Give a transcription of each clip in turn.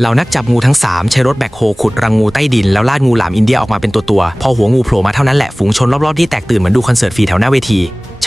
เหล่านักจับงูทั้ง 3 ใช้รถแบคโฮขุดรังงูใต้ดินแล้วลากงูหลามอินเดียออกมาเป็นตัวตัวๆพอหัวงูโผล่มาเท่านั้นแหละฝูงชนรอบๆที่แตกตื่นเหมือนดูคอนเสิร์ตฟรีแถวหน้าเวที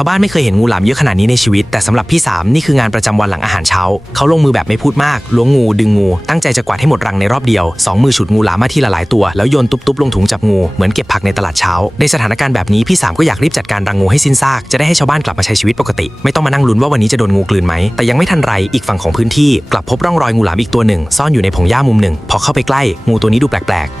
ชาวบ้านไม่เคยเห็นงูหลามเยอะขนาดนี้ในชีวิต แต่สำหรับพี่สามนี่คืองานประจำวันหลังอาหารเช้า เขาลงมือแบบไม่พูดมาก ล้วงงูดึงงู ตั้งใจจะกวาดให้หมดรังในรอบเดียวสองมือฉุดงูหลามมาทีละหลายตัว แล้วโยนตุ๊บๆลงถุงจับงู เหมือนเก็บผักในตลาดเช้า ในสถานการณ์แบบนี้พี่สามก็อยากรีบจัดการรังงูให้สิ้นซาก จะได้ให้ชาวบ้านกลับมาใช้ชีวิตปกติ ไม่ต้องมานั่งลุ้นว่าวันนี้จะโดนงูกลืนไหม แต่ยังไม่ทันไร อีกฝั่งของพื้นที่กลับพบร่องรอยงูหลามอีกตัวหนึ่งซ่อนอยู่ในพงหญ้ามุมหนึ่ง พอเข้าไปใกล้ งูตัวนี้ดูแปลกๆ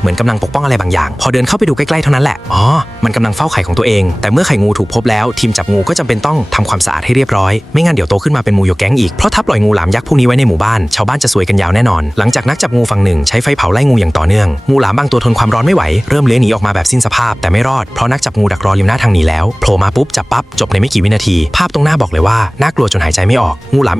เหมือนกำลังปกป้องอะไรบางอย่าง พอเดินเข้าไปดูใกล้ๆเท่านั้นแหละ อ๋อ มันกำลังเฝ้าไข่ของตัวเอง แต่เมื่อไข่งูถูกพบแล้วทีมจับงูก็จำเป็นต้องทำความสะอาดให้เรียบร้อย ไม่งั้นเดี๋ยวโตขึ้นมาเป็นมูโยแก๊งอีก เพราะถ้าปล่อยงูหลามยักษ์พวกนี้ไว้ในหมู่บ้าน ชาวบ้านจะซวยกันยาวแน่นอน หลังจากนักจับงูฝั่งหนึ่งใช้ไฟเผาไล่งูอย่างต่อเนื่อง งูหลามบางตัวทนความร้อนไม่ไหว เริ่มเลื้อยหนีออกมาแบบสิ้นสภาพ แต่ไม่รอด เพราะนักจับงูดักรอริมหน้าทางหนีแล้ว โผล่มาปุ๊บจับปั๊บ จบในไม่กี่วินาที ภาพตรงหน้าบอกเลยว่า น่ากลัวจนหายใจไม่ออก งูหลาม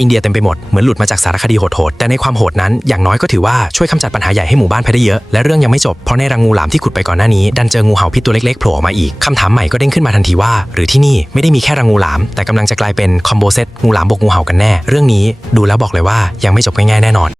อินเดียเต็มไปหมด เหมือนหลุดมาจากสารคดีโหดๆ แต่ในความโหดนั้น อย่างน้อยก็ถือว่าช่วยกำจัดปัญหาใหญ่ให้หมู่บ้านไปได้เยอะ และเรื่องยังไม่จบ เพราะในรังงูหลามที่ขุดไปก่อนหน้านี้ ดันเจองูเห่าพิษตัวเล็กๆโผล่ออกมาอีกคำถามใหม่ก็เด้งขึ้นมาทันทีว่า หรือที่นี่ไม่ได้มีแค่รังงูหลาม แต่กำลังจะกลายเป็นคอมโบเซตงูหลามบวกงูเห่ากันแน่ เรื่องนี้ดูแล้วบอกเลยว่ายังไม่จบง่ายๆแน่นอน